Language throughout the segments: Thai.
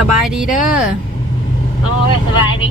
สบายดีเด้อโอ้ยสบายดี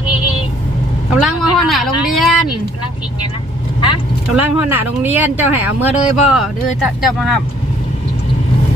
กำลังมาหัวหน้าโรงเรียนกำลังสิงไงนะฮะกำลังหัวหน้าโรงเรียนเจ้าให้เอาเมื่อเลยบ่เด้อเจ้าเจ้ามาครับ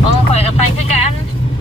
โอ้ข่อยก็ไปคือกัน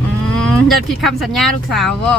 อืมยัดผิดคำสัญญาลูกสาวบ่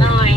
โอ้ย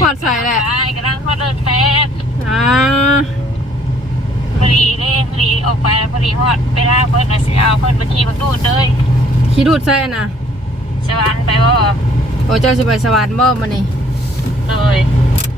พอดใส่แหละไปกำลังเขาเดินแป๊บอ่าพอดีเลยพอดีออกไปพอดีฮอดเวลาเพิ่นน่ะสิเอาเพิ่นไปขี่บักดูดเลยขี้ดูดใส่น่ะ สวรรค์ไปบ่โอ้เจ้าสิไปสวรรค์บ่มื้อนี้เลย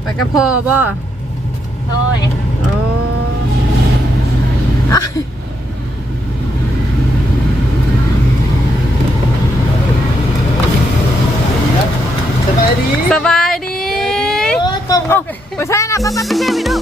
ไปกับพ่อบ่โอ้ยโอ้อะสบายดีสบายดี โอ้ยต้อง โอ้ไปใส่น่ะไปไปไปเชื่อพี่ดู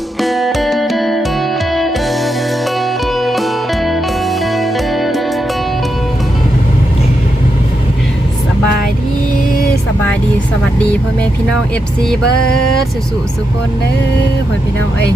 ายดีสวัสดีพ่อแม่พี่น้อง FC เบิร์ดสุสุสุคนเด้อพ่อพี่น้องเอ้ย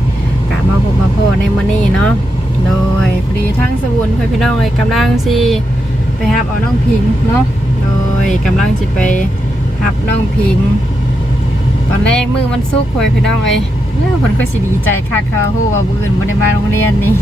กะมาพบมาพ่อในมื้อนี้เนาะโดยพอดีทั้งสบุนพ่อพี่น้องเอ้ยกำลังสิไปหับเอาน้องพิงเนาะโดยกำลังสิไปหับน้องพิง ตอนแรกมือมันสุกพ่อพี่น้องเอ้ยเอ้อเพิ่นก็สิดีใจคักเขาฮู้ว่ามื้ออื่นบ่ได้มาโรงเรียนนี่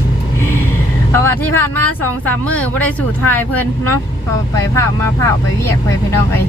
เพราะว่าที่ผ่านมาสองสามมือไม่ได้สู่ทายเพิ่นเนาะพอไปผ่ามาผ่าไปเวียกไปพี่น้องไอ้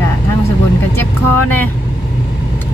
กะทั้งสบุนก็เจ็บคอแน่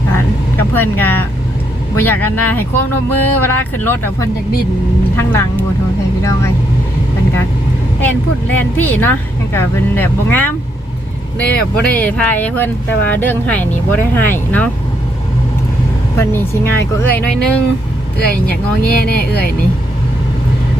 กันกับเพิ่นกะบ่อยากกันนะให้โค้งนมมือเวลาขึ้นรถอะเพิ่นอยากดิ่นทั้งหลังบ่โทษให้พี่น้องไอ้เพิ่นกะแลนพูดแลนพี่เนาะมันก็เป็นแบบบ่งามเลยแบบบ่ได้ทยเพิ่นแต่ว่าเรื่องให้นี่บ่ได้ให้เนาะเพิ่นนี่สิง่ายก็เอื้อยน้อยนึงเอื้อยอยากงอแงแน่เอื้อยนี่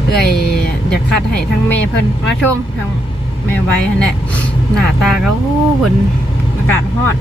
เอื่อยอยากคัดให้ทั้งแม่เพิ่นมาชมทั้งแม่ไว้หั่นแหละหน้าตาก็หู้หุ่น อากาศร้อน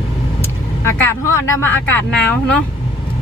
อากาศร้อนได้มาอากาศหนาวเนาะ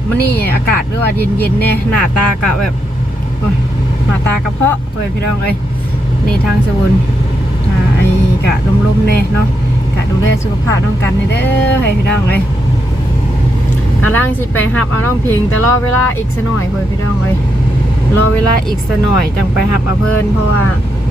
มันนี่อากาศด้วยว่าเย็นๆเนี่ยหน้าตากะแบบหน้าตากระเพาะเอ้ยพี่น้องเอ้ยนี่ทางสวุนอ่าไอ้กะลมๆเนี่ยเนาะกะดูแลสุขภาพน้องกันเด้อให้พี่น้องเลยอาล่างสิไปหับเอาน้องพิง แต่รอเวลาอีกสักหน่อยเพื่อพี่น้องเลยรอเวลาอีกสักหน่อยจังไปหับเอาเพิ่นเพราะว่า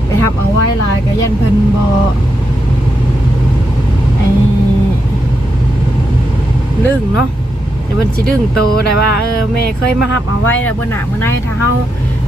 ไปหับเอาไว้ลายกับยันเพิ่นบอไอ ลึงเนาะเดี๋ยวเพิ่นสิดึงโตแต่ว่าเออแม่เคยมาหับเอาไว้แล้วบนหนาเมื่อไหนถ้าเฮา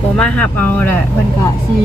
บ่มาหับเอาแหละเพิ่นก็สิ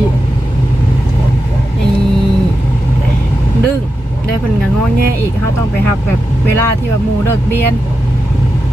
ดึงได้เพิ่นก็งอแงอีกเฮาต้องไปหับแบบเวลาที่ว่าหมู่เลิกเรียน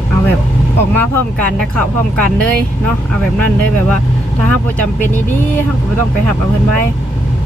เอาแบบออกมาพร้อมกันนะเข้าพร้อมกันเลยเนาะเอาแบบนั้นเลยแบบว่า ถ้าห้าประจำเป็นนี่ดีห้าก็ไม่ต้องไปหับเอาเพิ่นไว้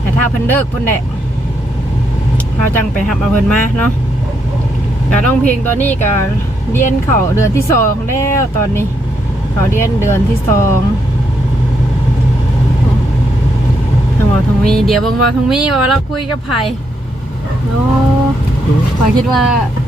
แต่ถ้าเพิ่นเลิกเพิ่นแหละเราจังไปหับเอาเพิ่นมาเนาะ แต่น้องเพลงตอนนี้ก็เรียนเข่าเดือนที่สองแล้วตอนนี้เขาเรียนเดือนที่สองทางบอกทางมีเดี๋ยวเบังว่าทางมีว่าเราคุยกับไผ่โอ้พอคิดว่า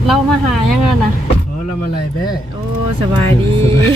เรามาหายังไงนะโอ้เรามาอะไรแบ้โอ้สบายดีสบาย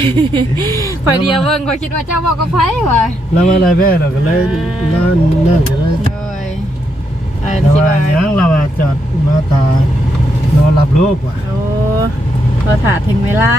ข่อยเดียวเบิ่งข่อยคิดว่าเจ้าบอกกับไผว่ะเรามาอะไรแบ้เราก็เลยนั่นนั่นก็เลยโดยเออเราสิว่าว่ายังเราว่าจอดมาตา นอนรับลูกว่ะโอ้พอถาถึงเวลา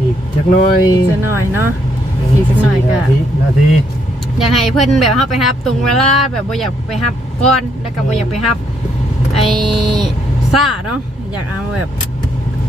อีกจักหน้อยจะหน่อยเนาะ อีกสักหน่อยก็ นาทีนาทีอยากให้เพิ่นแบบเฮาไปฮับตรงเวลาแบบบ่อยากไปฮับก่อนแล้วก็บ่อยากไปฮับไอ้ซ่าเนาะอยากเอาแบบ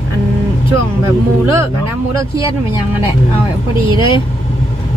อันช่วงแบบหมูเลิกอะนะหมูเลิกเครียดมันยังนั่นแหละเอาแบบพอดีเลย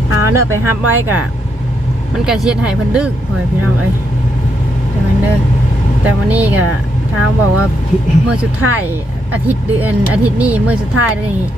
เอาเลิกไปฮับไว้กะ มันกะเชียดให้เพิ่นดึกโอ้ยพี่น้องเอ้ยแต่มันเด้อแต่วันนี้กะ เท้าบอกว่าเมื่อสุดท้ายอาทิตย์เดือนอาทิตย์นี้เมื่อสุดท้ายนี่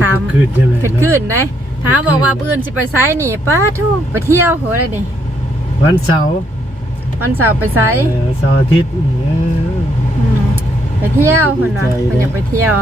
ถามขึ้นใช่ไหมเกิดขึ้นได้เท้าบอกว่าปืนสิไปไซนี่ป้าทุไปเที่ยวโหอะไรนี่วันเสาร์วันเสาร์ไปไซเออเสาร์อาทิตย์เออมไปเที่ยวเพิ่นว่าดีใจเพิ่นอยากไปเที่ยว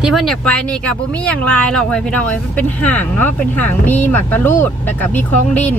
ที่เพิ่นอยากไปนี่กับบุมีอย่างไรหรอกเว้ยพี่น้องเอ้ยมันเป็นห่างเนาะเป็นห่างมีหมักตะลูดแล้วก็มีคลองดิน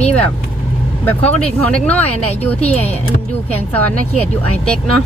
มีแบบ แบบคลองดินของเด็กน้อยอันไหนอยู่ที่อยู่แข่งสวรรค์นาเขตอยู่ไอเต็กเนาะ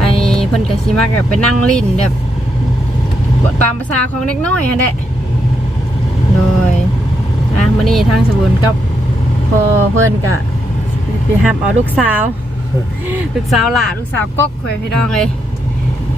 ไอเพิ่นก็สิมาแบบไปนั่งลิ้นแบบตามภาษาของเด็กน้อยอันแหละโดยอะมื้อนี้ทางสบุนกับพอเพิ่นก็ไปหับเอาลูกสาว ลูกสาวหล่าลูกสาวกกเว้ยพี่น้องเลย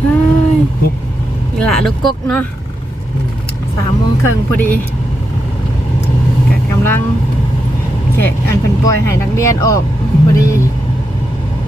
เฮ้ยปุ๊บหล่าลูกกกเนาะสามโมงครึ่งพอดีก็กำลัง แขกอันเป็นปล่อยให้นักเรียนออกพอดี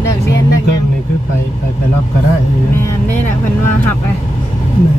เลิกเรียนเลิกเคหรื่ยัองงนี่คือไปไปไปรับก็ได้นี่แม่นนี่แหละเพิ่นว่าหับเลยแม่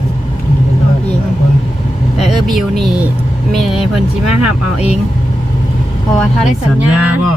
เป็นว่าคนแต่เออบิวนี่แม่เพิ่นสิมาหับเอาเองเพราะว่าถ้าได้สัญญา บ่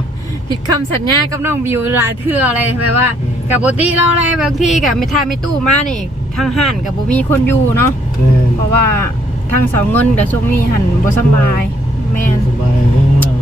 ผิดคำสัญญากับน้องบิวหลายเทื่ออะไรแบบว่า อืม กับปกติเราอะไรบางทีกับไม่ทาไม่ตู้มานี่ทางหันกับบ่มีคนอยู่เนาะแม่นเพราะว่าทางเสาเงินกับช่วงนี้หันบ่สำบายแม่นสบายเรื่องแล้ว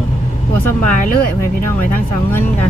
บ่สำบายเลยไปพี่น้องเลยทางเสาเงินกะ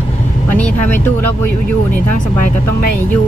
วันนี้ถ้าไม่ตู้เราบ่อยู่อยู่นี่ทางสบายก็ต้องได้อยู่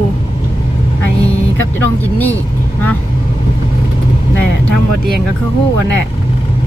ไอ้กับน้องจินนี่เนาะแหละทางบ่เตียงก็คือฮู้กันแหละ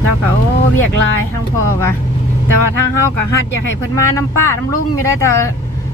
แล้วก็โอ้เวียกหลายทางพ่อกะแต่ว่าทางเฮาก็ฮัดอยากให้เพิ่นมาน้ำป้าน้ำลุงอยู่ได้แต่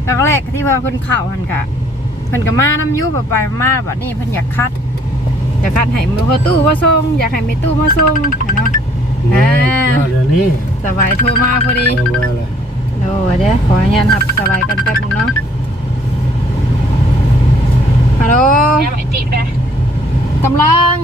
ตอนแรกที่ว่าเพิ่นเข้าหันกะเพิ่นก็มาน้ำอยุบไปมาบัดนี้เพิ่นอยากคัดอยากคัดให้มือพ่อตู้มาส่งอยากให้แม่ตู้มาส่งเนาะแม่อ่าเดี๋ยวนี้ สบายโทรมาพอดีเอามาเลยโอ้เดี๋ยวขออนุญาตครับสบายกันแป๊บนึงเนาะฮัลโหลแม่ไม่ติดเลยกำลัง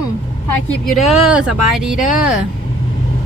ถ่ายคลิปอยู่เด้อสบายดีเด้อ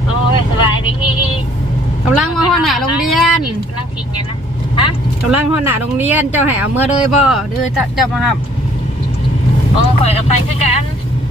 โอ้ยสบายดีกำลังมาหัวหน้าโรงเรียนกำลังทิ้งเนี่ยนะฮะกำลังหัวหน้าโรงเรียนเจ้าให้เอาเมื่อเลยบ่เด้อจะจะมาครับโอ้ข่อยกับไปคือกัน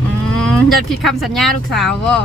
อืมยัดผิดคำสัญญาลูกสาวบ่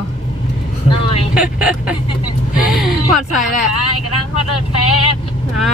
เลยพอดใส่แหละไปกำลังพอเดินแป๊บอ่า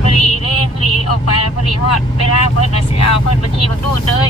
พอดีเลยพอดีออกไปแล้วพอดีฮอดเวลาเพิ่นน่ะสิเอาเพิ่นไปขี่บักดูดเลย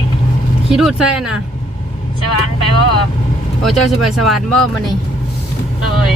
ขี้ดูดใส่น่ะสวรรค์ไปบ่โอ้เจ้าสิไปสวรรค์บ่มื้อนี้เลย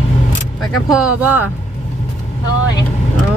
ไปกับพ่อบ่เลยโอ้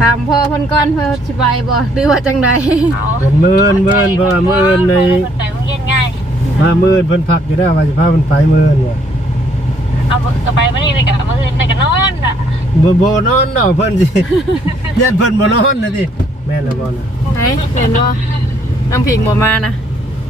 ถามพ่อเพิ่นก่อนเพิ่นสิไปบ่หรือว่าจังใดเอาเป็นหมื่นหมื่นเพราะว่าหมื่นใน มาหมื่นเพิ่นพักอยู่ได้ว่าสิพาเพิ่นไปหมื่นว่ะเอากระไปมานี่เลยกะมื้ออื่นไปกันนอนน่ะบ่บ่นอนเนาะเพิ่นสิ ยันเพิ่นบ่นอนนะติแม่นแล้วบ่นะไหนเห็นบ่น้ำผิงบ่มานะ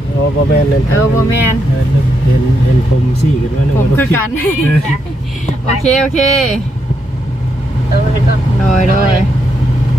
โอ้บ่แม่นเลยเออบ่แม่น เออเห็นเห็นผมซี่ขึ้นมานึผมว่าคือกันเออโอเค โอเคเออเดี๋ยวก่อนโดยโดย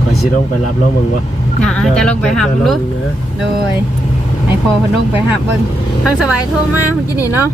ขอยสิลงไปรับน้องมึงบ่อ่าจะลงไปหับจะดูลงเนอะโดย ไอพอเพนลงไปหับเบิ่งทางสบายโทรมาเมื่อกี้นี่เนาะ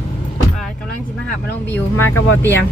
ว่ากำลังสิมาหับมาลงบิวมากับบ่เตียง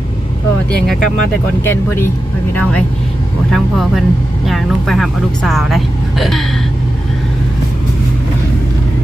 บ่เตียงก็กลับมาแต่ก่อนแก่นพอดีเพิ่นพี่น้องเอ้ยโอ้ทางพ่อเพิ่นอยากลงไปหับเอาลูกสาวเลย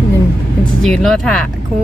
หนึ่งเป็นสิยืนรถถ่าครู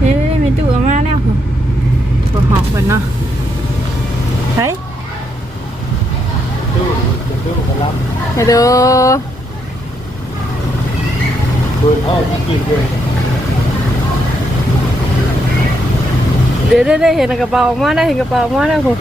เอ๊ะมีตู้เอามาแล้วเหรอบ่หอกเพิ่นเนาะเฮ้ย ตู้ตู้ไปรับไปดูเปิดห้องที่กินด้วยเดี๋ยวได้ได้เห็นกระเป๋าออกมาได้เห็นกระเป๋าออกมาแล้วคุณ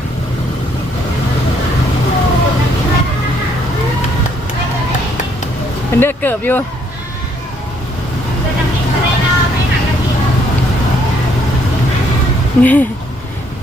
เป็นเดือกเกือบอยู่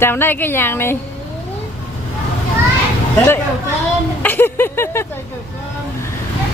จำได้ก็ยังเลยเฮ้ยเจ้าแฟนใส่เกิดกั น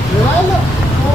เหลือแล้วโอ้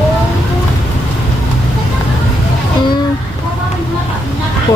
อืมโอ้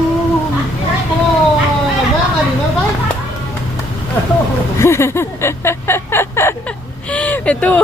เไอตู้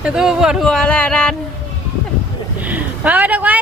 ไอตู้ปวดหัวแล้วดันมาไปเด็กไว้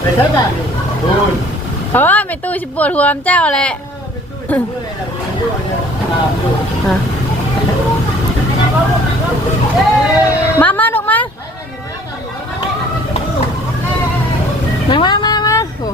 ไปใช้แบบนี้โอ้ยโอ้ยไม่ตู้ชิปวดหัวมนเจ้าแหละอะมามาลูกมามามามามาโอ้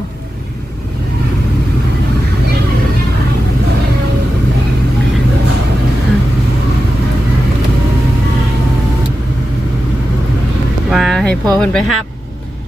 มา ให้พ่อคนไปฮับ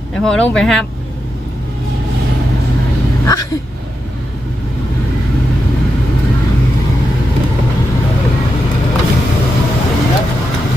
ให้พ่อลงไปฮับ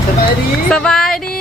สบายดีสบายดี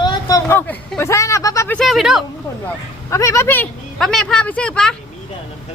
เออต้องโอ้ไปใช่นะป้าป้าไปชื่อพี่ดูคนแบบป้าพี่ป้าพี่ป้าแม่พาไปชื่อป้า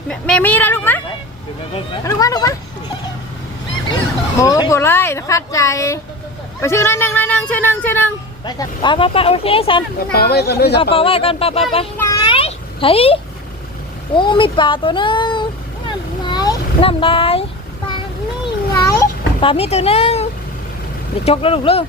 แม่แม่มีแล้วลูกมะลูกมะลูกมะโอ้โบไล่คัดใจ ไปชื่อนั่นหนึ่งนั่นหนึ่งชื่อหนึ่งชื่อหนึ่ง ป้าป้าป้าโอเคสันปาไว้ก่อนด้วยป้าป้าไว้ก่อนป้าป้าป้าเฮ้ยโอ้มีปลาตัวหนึงน้ำไหลน้ำได้ปลาไม่ไหลปลามีตัวหนึงเดี๋ยวจกแล้วลูกเด้อ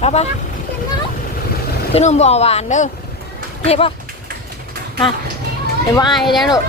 ปลาปะเป็นไงคือนมบ่อหวานเด้อเก็บปะฮะเดี๋ยวว่าไอ้เนี่ยลูก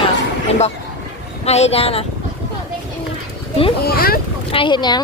อะเห็นบ่ไอ้เห็นยังนะ หืมไอ้เห็นยัง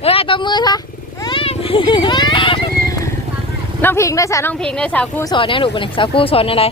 เอ้ยไอ้ตัวมือซะน้องพิงได้สาวน้องพิงได้สาวครู่สอนเนี่ยลูกปะเนี่ยสาวครู่สอนอะไร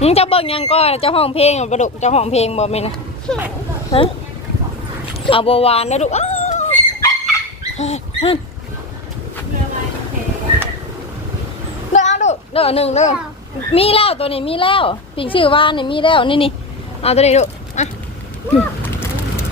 มึงจะเบิ่งหยังก็เจ้าห้องเพลงบ่ดุเจ้าห้องเพลงบ่แม่นนะฮะเอาบัวหวานนะลูกอ้าวฮั่นเด้อเอาลูกเด้อหนึ่งเด้อมีแล้วตัวนี้มีแล้วพิงชื่อว่านี่มีแล้วนี่นี่เอาตัวนี้ลูกอะ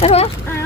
ได้ไหมเอา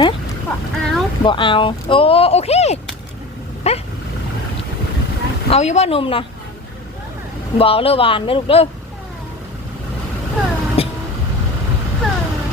ฮะขอเอาบ่เอา โอ้โอเคไปเอาอยู่บ้านนมนะบ่เอาเลยหวานเด้อลูกเด้อ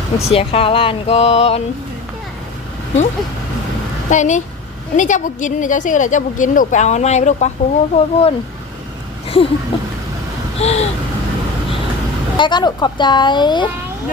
มันเสียค่าร้านก่อนหึแต่นี่อันนี้เจ้าบุกินนี่เจ้าซื้ออะไรเจ้าบุกินลูกไปเอามันมาให้ลูกปะพูดพูดพูดพูดไปกันลูกขอบใจ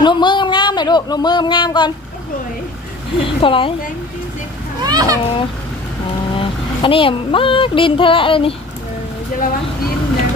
นมมืองามๆหน่อยลูกนมมืองามๆก่อนเท่าไหรเออเอออันนี้มากดินเท่าไหรเลยนี่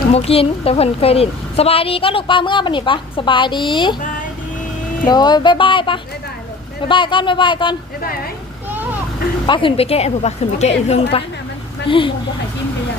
โมกินแต่เพิ่นเคยดิน สบายดีก็ลูกปลาเมื่อปันนี่ปะสบายดีโดยบายบายปะบายบายก่อนบายบายก่อนป้าขึ้นไปแกะผู้ป้าขึ้นไปแกะอีกเพิ่งปะ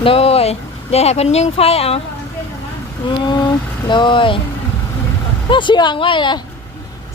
โดยเดี๋ยวให้เพิ่นยิงไฟเอาอืมโดย เชื่องไว้เลย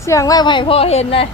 เชื่องไว้ไว้ให้พ่อเห็นเลย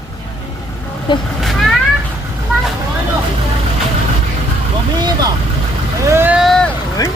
บ่มีบ่เออเฮ้ย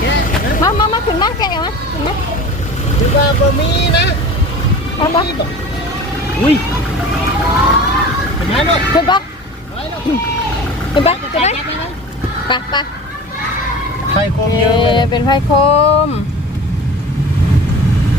แกะนะมามามาขึ้นมาแกะมาขึ้นมาคือว่าบ่มีนะมาปะมีบ่อุ้ยเป็นไงลูกขึ้นปะไปลูกขึ้นปะขึ้นไหมปะปะไข่โคมเยเออะเลยเป็นไฟโคม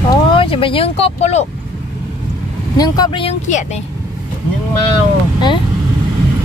โอ้ยจะไปยิงกบปะลูกยิงกบหรือยิงเขียดนี่ยังเมาฮะ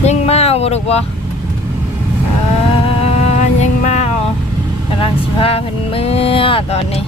ยิงเมาบ่ลูกบ่อ่ายิงเมากำลังสิพาเพิ่นเมื่อตอนนี้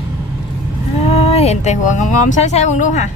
อ่าเห็นแต่หัวงอมๆใช่ๆมึงดูค่ะ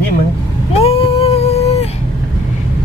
นี่มึงเอ๊ะ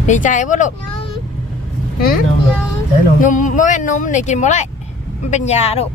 ดีใจบ่ลูกหืมนมลูกใช้นมนมบ่แม่นนมนี่กินบ่ได้มันเป็นยาลูก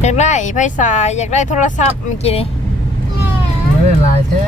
อยากได้ไฟสาย อยากได้โทรศัพท์เมื่อกี้นี่ไม่ได้ลายแท้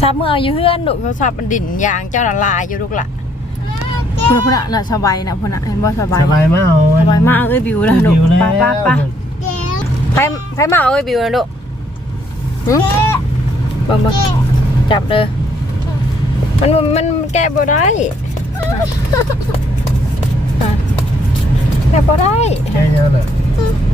ซับเมื่อเอาอยู่เฮือนลูกโทรศัพท์มันดิ่นยางเจ้าละลายอยู่ลูกละพุ่นพุ่นน่ะน่ะสบายนะพุ่นน่ะเห็นบ่สบายสบายมากสบายมากเอ้ยบิวนะลูกวิวแล้วไป้าป้าป้าแกะใครใครมาเอาเอ้ยบิวนะลูกหึแกะบังบังแกะจับเลยมันมันมันแก้บ่ได้อะแก้บ่ได้แค่นี้น่ะ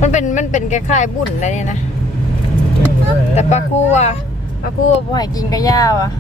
มันเป็นมันเป็นคล้ายๆบุญอะไรเนี่ยนะ แต่ปลากูอะปลากูบ่ให้กินกระย่าว่ะ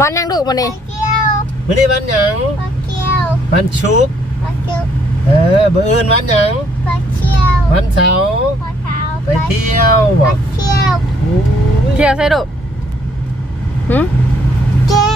วันยังดุมันนี่ปลาเกียววันนี้วันหยังปลาเกียววันชุกร์ปลาเกียวเออเบอร์อื่นวันหยังปลาเกียววันเสาร์ปลาเท้าไปเที่ยวปบ่ Dạ. ลาเกียวอุ้ยเที่ยวใช่ดุหึแกะ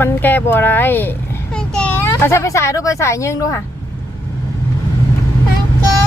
มันแก้บ่ได้มันแกะเอาใช้ไปสายดูไปสายยิงดูค่ะ มันแกะ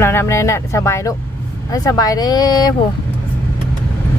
เราทำอะไรน่ะสบายลูกเอ้ยสบายเด้ผู้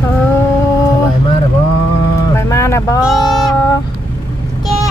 โอ้สบายมากแต่บ่ไปมานะบอแกะ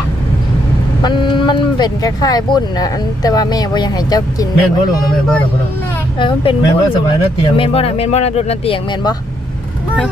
มันมันเป็นคล้ายๆบุญนะอันแต่ว่าแม่บ่อยากให้เจ้ากินแม่นบ่ลูกนะแม่นบ่นะบ่ลูกแม่เออมันเป็นแม่นบ่บุญสบายนะเตียงแม่นบ่นะแม่นบ่นะดุดนะเตียงแม่นบ่บุญแม่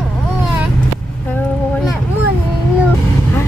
เออโอ้ยแม่บุญหนู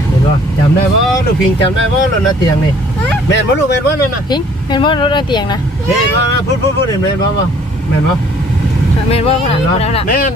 เห็นบ่จำได้บ่ลูกพิงจำได้บ่รถนะเตียงนี่ แม่นบ่ลูกแม่นบ่นั่นน่ะพิงแม่นบ่ดุดนะเตียงนะเฮ้ยบ่พูดพูดพูดเห็นแม่นบ่บ่แม่นบ่แม่นบ่คนแม่นั้นนคบ่นนั้นน่ะแม่น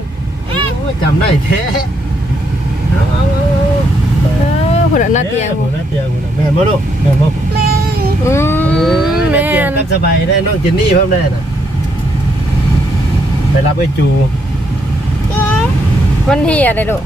โอ้ยจำได้แท้เอาเอาเอาเออคนนั้นนะเตียงแม่นบ่นะเตียงน่ะแม่นบ่ลูกแม่นบ่แม่อืเอมอแม่เตียงนกันสบายได้น้องเจนนี่พร้อมได้น่ะไปรับไอ้จูแกะวันที่อะไรลูก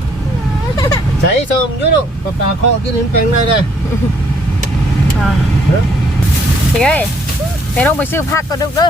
ใส่ซองอยู่ลูกปลาปลาเคาะกินเป็นได้ได้อ่าเฮ้ย สิเอ้ยไปลงไปซื้อผักก็ดึกเด้อ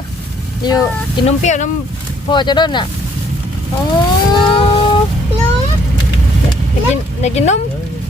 อยู่กินนมเปรี้ยวน้ำพ่อจะเดินน่ะโอ้นุ่มอยากกินอยากกินนม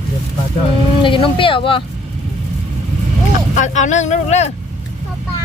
เดี๋ยวไปปลาจ้ออืยมอยากกินนมเปรี้ยวบ่นี่เอาเอาหนึ่งนะลูกเด้อป๊าป๊า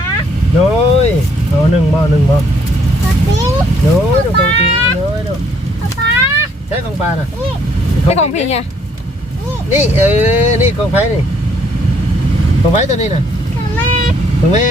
โน้ยเอาหนึ่งบ่หนึ่งบ่ป๊าปิ้งโน้ยดูของปีโน้ยดูป๊าป๊าใช้ของปลาน่ะนี่ให้ของพี่ไงนี่เออนี่ของไผ่นี่ ของไผ่ตัวนี้น่ะทำไมของแม่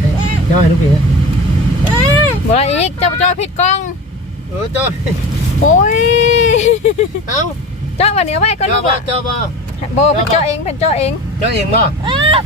เอ้ยย่อยลูกปีนะอืมบ่ได้อีกเจ้าจ้อยผิดกล้อง เออจ้อยโอ้ยเอ้าเจ้าวันนี้เอาไว้ก่อนเจ้าลูกบ่ล่ะเจ้าบ่โบเป็นเจ้าเองเป็นเจ้าเอง เจ้าเองบ่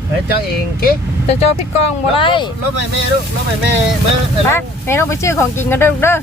เอ้ยเจ้าเองเก๊แต่เจ้าผิดกล้องบ่ได้ลบไปแม่ลูกลบไปแม่เมื่อเออไปให้น้องไปซื้อของกินกันเด้อลูกเด้อ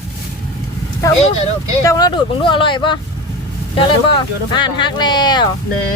เจ้าเก๊ลูกจ้ะลูกเก๊เจ้าเราดูดบังดูอร่อยป่ะเจ้าเลยป่ะอ่านฮักแล้วเน่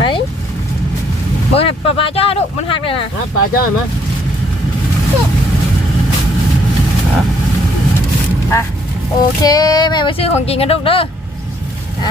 ไปเมื่อให้ป้าป้าเจ้าให้ลูกมันฮักเลยนะฮะปลาจ้อยมั้ยอะโอเคแม่ไปซื้อของกินกันลูกเด้ออะ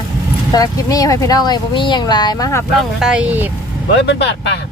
สำหรับคลิปนี้ให้พี่น้องเอ้ยบ่มีอย่างไรมาหับน้องไตอีกเฮ้ยมันบาดปาก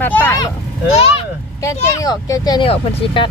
บาดปากลูกเออแกเจนี่ออกแกเจนี่ออกเพิ่นสิกัด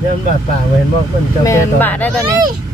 เนี่ยมันบาดปากเห็นบอกมันจะแม่นบาดได้ตอนนี้เจ้า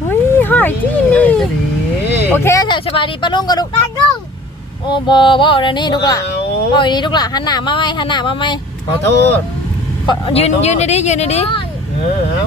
เฮ้ยหายที่นี่จะดีโอเคใส่สบายดีป้าลุงก็ลูกปลาดุงโอ้บอบ่เอาแล้วนี่ลูกล่ะเอาบ่อีนี้ลูกล่ะหันหน้ามาไหมหันหน้ามาไหมขอโทษขอยืนยืนดีๆยืนดีนอนเออเอา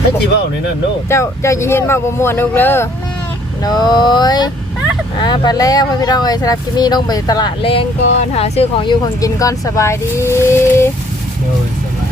ให้จีบเอาในนั่นลูกๆเจ้าเจ้าจะเห็นมาบ่ม่วนลูกเด้อแม่โดยอ่าไปแล้วพ่อพี่น้องเอ้ยสำหรับคลิปนี้ต้องไปตลาดแรงก่อนหาซื้อของอยู่ของกินก่อนสบายดีโอ้ยสบาย